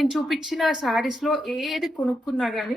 నేను చూపించిన శారీస్లో ఏది కొనుక్కున్నా కానీ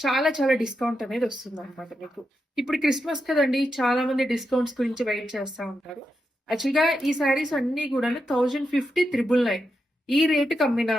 చాలా చాలా డిస్కౌంట్ అనేది వస్తుంది అనమాట మీకు. ఇప్పుడు క్రిస్మస్ కదండి చాలా మంది డిస్కౌంట్స్ గురించి వెయిట్ చేస్తూ ఉంటారు. యాక్చువల్గా ఈ శారీస్ అన్నీ కూడా థౌజండ్ ఫిఫ్టీ త్రిబుల్ నైన్ ఈ రేటుకి అమ్మిన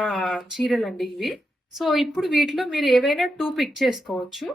చీరలు అండి ఇవి. సో ఇప్పుడు వీటిలో మీరు ఏవైనా టూ పిక్ చేసుకోవచ్చు.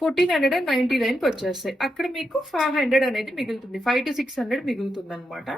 ఫోర్టీన్ హండ్రెడ్ అండ్ నైన్టీ నైన్కి వచ్చేస్తాయి. అక్కడ మీకు ఫైవ్ హండ్రెడ్ అనేది మిగులుతుంది. ఫైవ్ టు సిక్స్ హండ్రెడ్ మిగులుతుంది అనమాట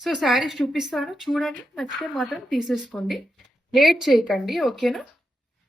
సో శారీస్ చూపిస్తాను. చూడండి. నచ్చితే మాత్రం తీసేసుకోండి. లేట్ చేయకండి ఓకేనా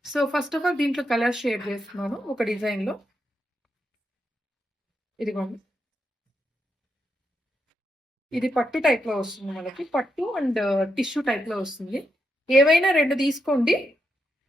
సో ఫస్ట్ ఆఫ్ ఆల్ దీంట్లో కలర్ షేర్ చేస్తున్నాను ఒక డిజైన్లో ఇదిగోండి. ఇది పట్టు టైప్లో వస్తుంది మనకి పట్టు అండ్ టిష్యూ టైప్లో వస్తుంది. ఏవైనా రెండు తీసుకోండి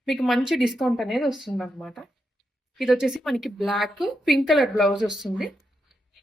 మీకు మంచి డిస్కౌంట్ అనేది వస్తుంది అనమాట ఇది వచ్చేసి మనకి బ్లాక్ పింక్ కలర్ బ్లౌజ్ వస్తుంది.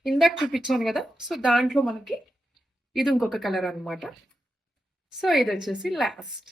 ఇందాక చూపించాను కదా సో దాంట్లో మనకి ఇది ఇంకొక కలర్ అనమాట సో ఇది వచ్చేసి లాస్ట్